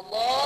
Allah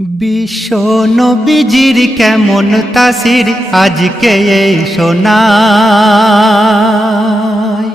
বিশ্ব নবীজির কেমন তাসির? আজকে এই সোনায়।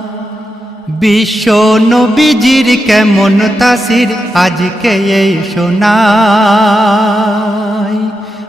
বিশ্ব নবীজির কেমন তাসির? আজকে এই সোনায়।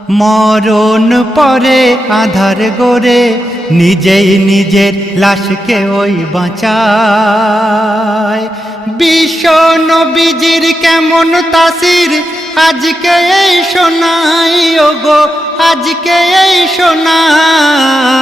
মরণ পরে আধার গড়ে নিজেই নিজের লাশকে ওই বাঁচায়। বিশ্ব নবীজির কেমন তাসির? আজকে এই শোনাই ওগো, আজকে এই শোনাই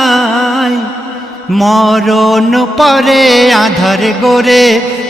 মরণ পরে আধার গোরে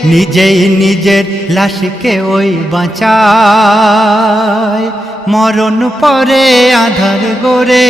নিজেই নিজের লাশকে ওই বাঁচায়। মরণ পরে আধার গড়ে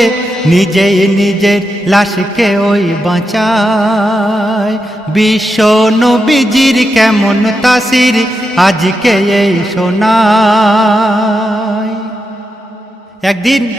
নিজেই নিজের লাশকে ওই বাঁচায়। বিশ্ব কেমন তাসির, আজকে এই শোনায় একদিন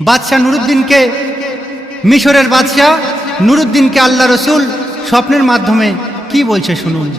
বাদশাহ নুরুদ্দিনকে, মিশরের বাদশাহ নুরুদ্দিনকে আল্লাহ রসুল স্বপ্নের মাধ্যমে কি বলছে শুনুন?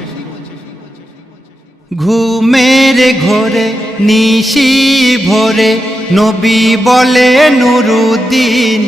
ঘুমের ঘোরে, নিশি ভোরে নবী বলে নুরুদ্দিন,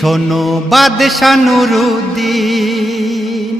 শোনো বাদশাহ নুরুদ্দিন।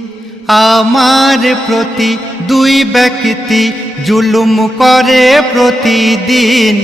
আমার প্রতি দুই ব্যক্তি জুলুম করে প্রতিদিন,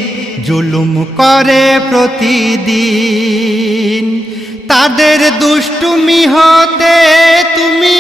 জুলুম করে প্রতিদিন। তাদের দুষ্টুমি হতে তুমি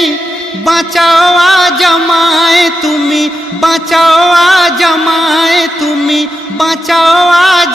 বাঁচাও জামায় তুমি বাঁচাও জামায় তুমি বাঁচাও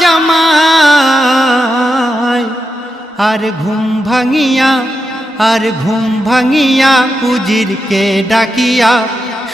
জামায় আর ঘুম ভাঙিয়া, আর ঘুম ভাঙিয়া উজিরকে ডাকিয়া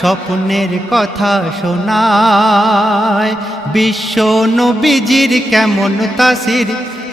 স্বপ্নের কথা শোনায়। বিশ্ব নবীজির কেমন তাসির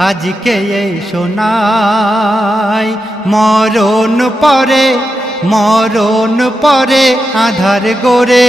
আজকে এই শোনায়। মরণ পরে মরণ পরে আধার গড়ে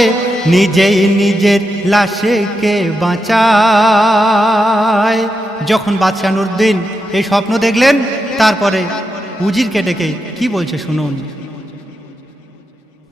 নিজেই নিজের লাশকে বাঁচায়? যখন বাদশাহ নুরদ্দিন এই স্বপ্ন দেখলেন, তারপরে উজিরকে ডেকে কি বলছে শুনুন।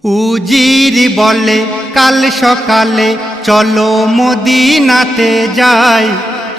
উজির বলে, কাল সকালে চলো মদিনাতে যাই,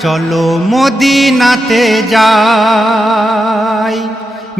চলো মদিনাতে যাই।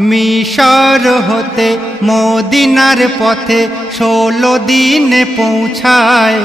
মিশর হতে মদিনার পথে ষোলো দিনে পৌঁছায়,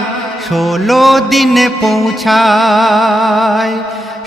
ষোলো দিনে পৌঁছায়।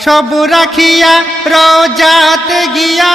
সব রাখিয়া রোজাতে গিয়া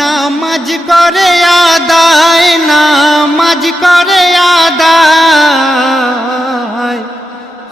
নামাজ করে আদায়, নামাজ করে আদায়।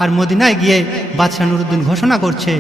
আর মদিনায় গিয়ে বাদশাহ নুরুদ্দিন ঘোষণা করছে,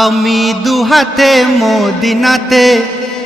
আমি দুহাতে মদিনাতে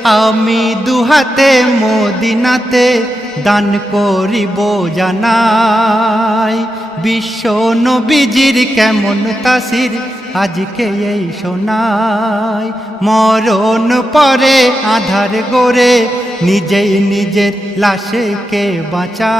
আমি দুহাতে মদিনাতে দান করিব জানাই। বিশ্ব নবীজির কেমন তাসির, আজকে এই শোনাই। মরণ পরে আধার গড়ে নিজেই নিজের লাশকে বাঁচায়?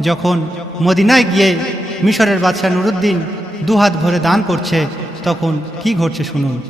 যখন মদিনায় গিয়ে মিশরের বাদশাহ নুরুদ্দিন দুহাত ভরে দান করছে, তখন কি ঘটছে শুনুন।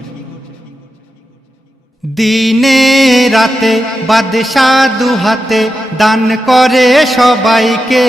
দিনে রাতে বাদশাহ দুহাতে দান করে সবাইকে,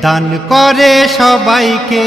দান করে সবাইকে।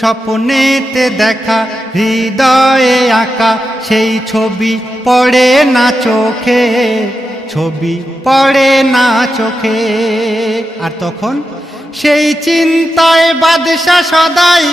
স্বপ্নেতে দেখা হৃদয়ে আঁকা, সেই ছবি পড়ে না চোখে, ছবি পড়ে না চোখে। আর তখন সেই চিন্তায় বাদশা সদাই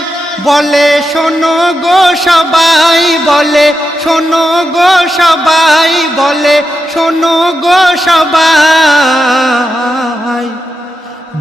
বলে, শোনো গো সবাই, বলে, শোনো গো সবাই, বলে, শোনো গো সবাই।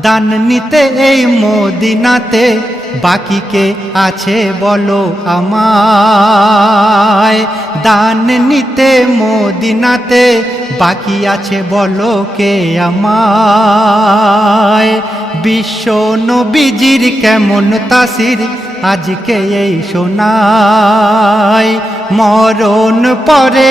দান নিতে এই মদিনাতে বাকি কে আছে বলো আমায়। দান নিতে মদিনাতে বাকি আছে বলো কে আমায়। বিশ্ব নবীজির কেমন তাসির আজকে এই শোনায় মরণ পরে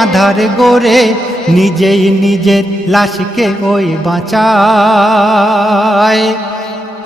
আধার গোরে নিজেই নিজের লাশকে ওই বাঁচায়।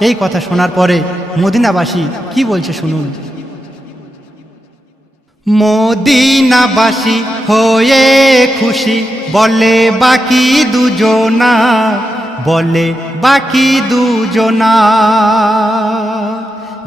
এই কথা শোনার পরে মদিনাবাসী কি বলছে শুনুন। মদিনাবাসী হয়ে খুশি, বলে বাকি দুজনা, বলে বাকি দুজনা।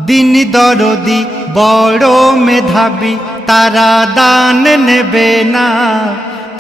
দিন দরদি বড় মেধাবী, তারা দান নেবে না,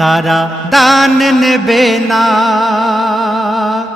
তারা দান নেবে না।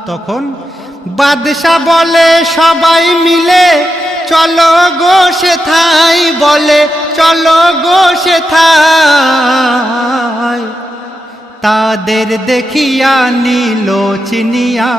তখন বাদশা বলে, সবাই মিলে, চলো গো সে থাই বলে, চলো গো সে তাদের দেখিয়া নিল চিনিয়া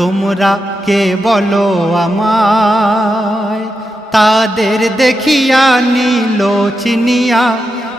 তোমরা কে বলো আমায়? তাদের দেখিয়া নিল চিনিয়া,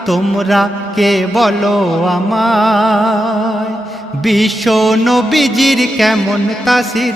তোমরা কে বলো আমায়? বিশ্ব নবীজির কেমন তাসির,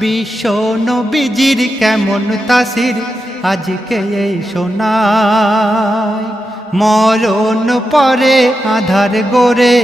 বিশ্ব নবীজির কেমন তাসির আজকে এই শোনায় মরণ পরে আধার গোরে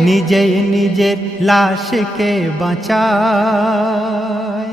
নিজেই নিজের লাশকে বাঁচায়।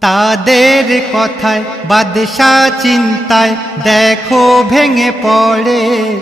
তাদের কথায় বাদশা চিন্তায়, দেখো ভেঙে পড়ে,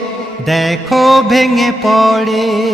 দেখো ভেঙে পড়ে।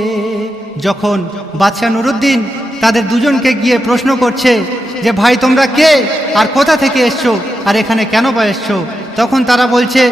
যখন বাদশাহ নুরুদ্দিন তাদের দুজনকে গিয়ে প্রশ্ন করছে যে, ভাই, তোমরা কে? আর কোথা থেকে এসছো? আর এখানে কেন বা এসছো? তখন তারা বলছে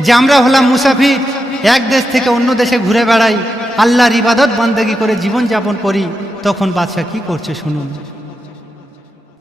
যে, আমরা হলাম মুসাফির, এক দেশ থেকে অন্য দেশে ঘুরে বেড়াই। আল্লাহর ইবাদত, বান্দেগি করে জীবনযাপন করি, তখন বাদশাহ কি করছে শুনুন।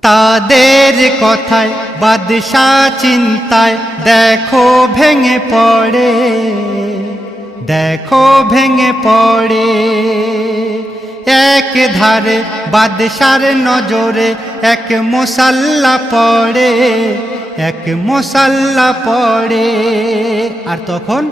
তাদের কথায় বাদশা চিন্তায়, দেখো ভেঙে পড়ে, দেখো ভেঙে পড়ে। এক ধারে বাদশার নজরে এক মশাল্লা পড়ে, এক মশাল্লা পড়ে। আর তখন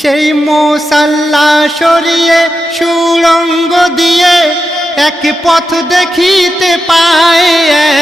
সেই মশাল্লা সরিয়ে সুরঙ্গ দিয়ে এক পথ দেখিতে পায়,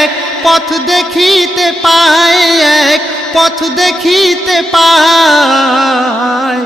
এক পথ দেখিতে পায়, এক পথ দেখিতে পায়।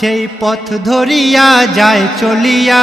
সেই পথ ধরিয়া যায়, চলিয়া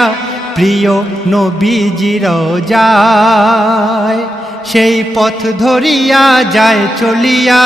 প্রিয় নবীজির যায়। সেই পথ ধরিয়া যায়, চলিয়া,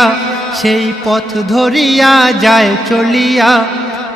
সেই পথ ধরিয়া যায়, চলিয়া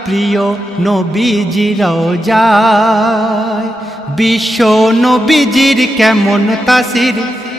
প্রিয় নবীজির যায়। বিশ্ব নবীজির কেমন তাসির?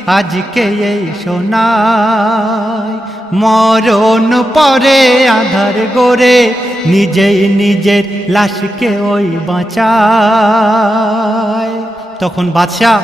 আজকে এই শোনায়। মরণ পরে আধার গোরে নিজেই নিজের লাশকে ওই বাঁচায়। তখন বাদশাহ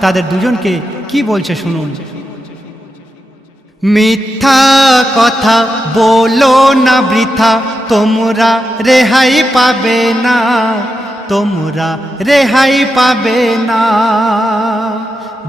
তাদের দুজনকে কি বলছে শুনুন। মিথ্যা কথা বলো না বৃথা। তোমরা রেহাই পাবে না, তোমরা রেহাই পাবে না।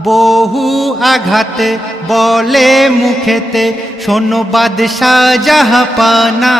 বহু আঘাতে বলে মুখেতে, শোনো বাদশাহ জাহাপানা,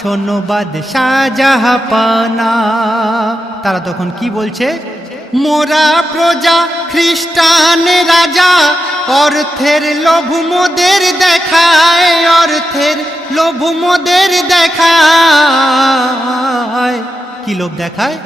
শোনো বাদশাহ জাহাপানা। তারা তখন কি বলছে? মোরা প্রজা, খ্রিস্টান রাজা, অর্থের লোভ মোদের দেখায়, অর্থের লোভ মোদের দেখায়। কি লোভ দেখায়?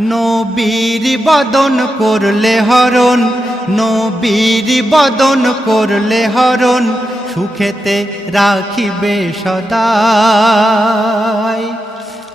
নবীর বদন করলে হরণ, নবীর বদন করলে হরণ, সুখেতে রাখিবে সদাই।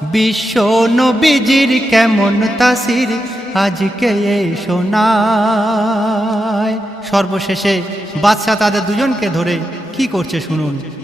বিশ্ব নবীজির কেমন তাসির, আজকে শোনায়। সর্বশেষে বাদশাহ তাদের দুজনকে ধরে কি করছে শুনুন।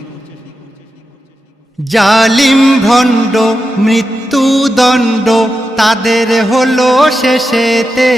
জালিম ভণ্ড, মৃত্যুদণ্ড, তাদের হলো শেষেতে,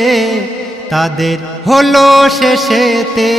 তাদের হলো শেষেতে।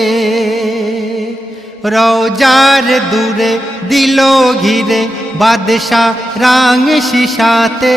রওজার দূরে দিল ঘিরে বাদশা রাং শিশাতে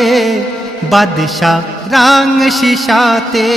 বাদশা রাং শিশাতে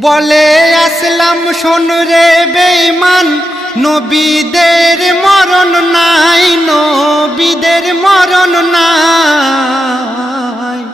বলে আসলাম, শোন রে বেঈমান নবীদের মরণ নাই, নবীদের মরণ নাই।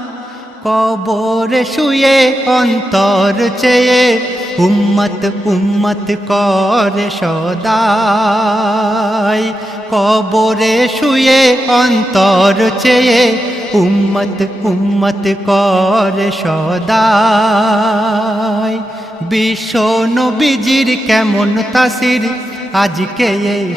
কবরে শুয়ে অন্তর চেয়ে উম্মত উম্মত করে সদাই। কবরে শুয়ে অন্তর চেয়ে উম্মত উম্মত করে সদাই। বিশ্ব নবীজির কেমন তাসির আজকে এই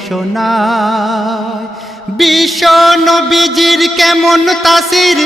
শোনায় বিশ্ব নবীজির কেমন তাসির।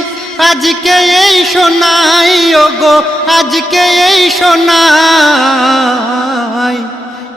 আজকে এই শোনাই ওগো, আজকে এই শোনাই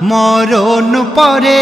মরণ পরে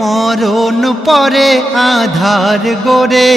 মরণ পরে আধার গড়ে,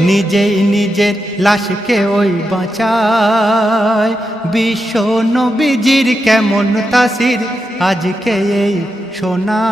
নিজেই নিজের লাশকে ওই বাঁচায়। বিশ্ব নবীজির কেমন তাসির। আজকে এই শোনায়।